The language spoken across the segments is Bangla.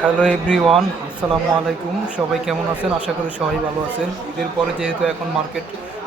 হ্যালো এভরিওয়ান আসসালামু আলাইকুম। সবাই কেমন আছেন? আশা করি সবাই ভালো আছেন। ঈদের পরে যেহেতু এখন মার্কেট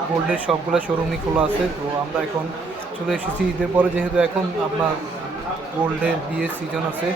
গোল্ডের সবগুলো শোরুমই খোলা আছে, তো আমরা এখন চলে এসেছি। ঈদের পরে যেহেতু এখন আপনার গোল্ডের বিয়ের সিজন আছে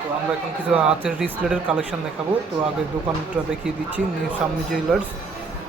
তো আমরা এখন কিছু হাতের রিসলেটের কালেকশন দেখাবো। তো আগে দোকানটা দেখিয়ে দিচ্ছি সামনি জুয়েলার্স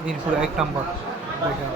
মিরপুর এক নাম্বার। দেখেন।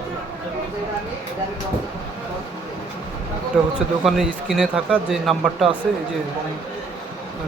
এটা হচ্ছে দোকানের স্ক্রিনে থাকা যে নাম্বারটা আছে, এই যে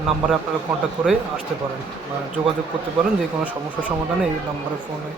নাম্বারে আপনারা কন্ট্যাক্ট করে আসতে পারেন বা যোগাযোগ করতে পারেন, যে কোনো সমস্যার সমাধানে এই নাম্বারে ফোনে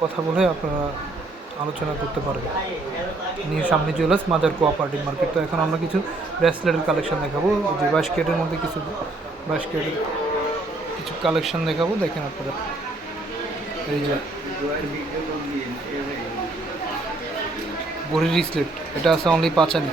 কথা বলে আপনারা আলোচনা করতে পারবেন। নিয়ে সামনে জুয়েলার্স মাজার কোঅপারেটিভ মার্কেট তো এখন আমরা কিছু ব্রেসলেটের কালেকশন দেখাবো। যে বাইশ কেটের মধ্যে কিছু বাইশ কেটের কিছু কালেকশন দেখাবো। দেখেন আপনারা। এই যে বড়ি রিসলেট এটা আছে অনলি পাঁচানি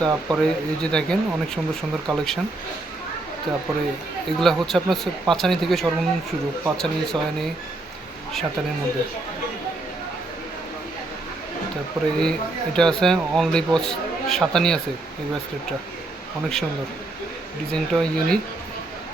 তারপরে এই যে দেখেন, অনেক সুন্দর সুন্দর কালেকশন তারপরে এগুলা হচ্ছে আপনার পাঁচানি থেকে সর্বনিম্ন শুরু পাঁচানি, ছয়ানি সাতানির মধ্যে। তারপরে এই, এটা আছে অনলি পচ সাতানি আছে এই ব্রেসলেটটা অনেক সুন্দর। ডিজাইনটা ইউনিক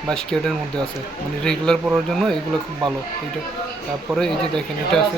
বাইশ কেটের মধ্যে আছে। মানে রেগুলার পরার জন্য এগুলো খুব ভালো। এইটা, তারপরে এই যে দেখেন, এটা আছে,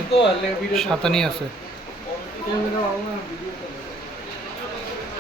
সাতানি আছে।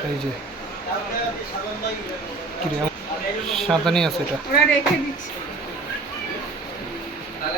এই যে সাতানি আছে এটা।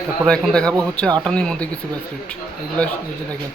তারপরে এখন দেখাবো হচ্ছে আটানির মধ্যে কিছু ব্রেসলেট এগুলো এই যে দেখেন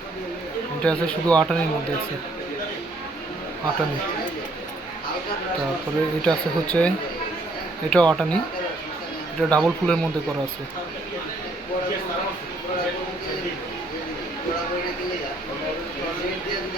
এটা আছে শুধু আটানির মধ্যে আছে। আটানি। তারপরে এটা আছে হচ্ছে এটাও আটানি। এটা ডাবল ফুলের মধ্যে করা আছে।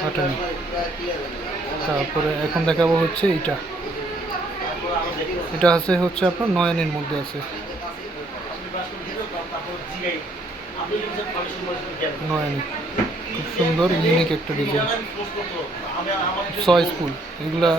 আটানি। তারপরে এখন দেখাবো হচ্ছে এটা এটা আছে হচ্ছে আপনার নয়নের মধ্যে আছে। নয়ন। খুব সুন্দর ইউনিক একটা ডিজাইন চয়েসফুল এগুলা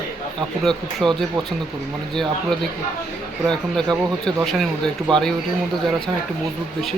আপুরা খুব সহজে পছন্দ করি মানে যে আপুরা দেখি, ওরা এখন দেখাবো হচ্ছে দশানির মধ্যে। একটু বাড়ি ওইটির মধ্যে যারা আছেন, একটু মজবুত বেশি।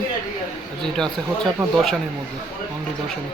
যেটা আছে হচ্ছে আপনার দশানির মধ্যে অনলি দশানি।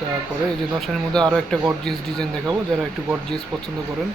তারপরে এই যে দশের মধ্যে আরও একটা গডজিয়াস ডিজাইন দেখাবো, যারা একটু গডজিয়াস পছন্দ করেন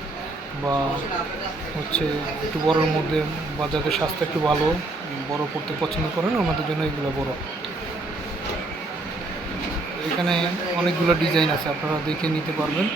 বা হচ্ছে একটু বড়োর মধ্যে বা যাদের স্বাস্থ্য একটু ভালো, বড় পড়তে পছন্দ করেন, আমাদের জন্য এগুলো বড়। এখানে অনেকগুলো ডিজাইন আছে, আপনারা দেখে নিতে পারবেন।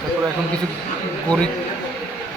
তারপরে এখন কিছু গড়ি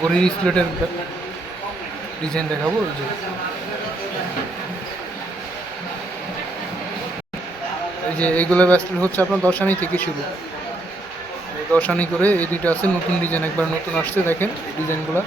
গড়ির স্লেটের ডিজাইন দেখাবো যে। এই যে এইগুলো ব্যাসলেট হচ্ছে আপনার দশানি থেকে শুরু। দশানি করে এই দুইটা আছে, নতুন ডিজাইন একবার নতুন আসছে, দেখেন ডিজাইনগুলো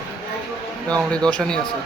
অলরেডি দশানি আছে।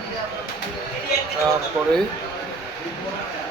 তারপরে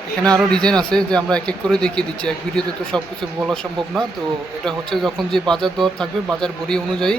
এখানে আরও ডিজাইন আছে যে আমরা এক এক করে দেখিয়ে দিচ্ছি। এক ভিডিওতে তো সব কিছু বলা সম্ভব না। তো এটা হচ্ছে যখন যে বাজার দর থাকবে, বাজার বড়ি অনুযায়ী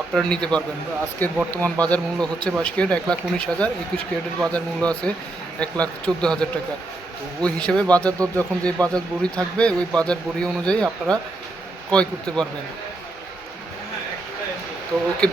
আপনারা নিতে পারবেন। আজকের বর্তমান বাজার মূল্য হচ্ছে বাইশ ক্যারেট, এক লাখ উনিশ হাজার। একুশ ক্যারেটের বাজার মূল্য আছে এক লাখ চোদ্দ হাজার টাকা। ওই হিসেবে বাজার দর যখন যে বাজার বড়ি থাকবে, ওই বাজার বড়ি অনুযায়ী আপনারা ক্রয় করতে পারবেন। তো ওকে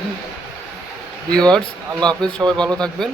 ভিউয়ার্স আল্লাহ হাফেজ, সবাই ভালো থাকবেন।